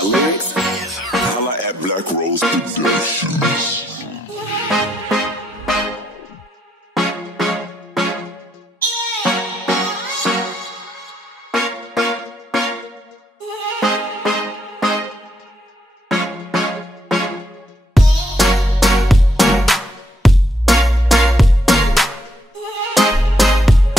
at lyrics? Holla at Black Rose Productions.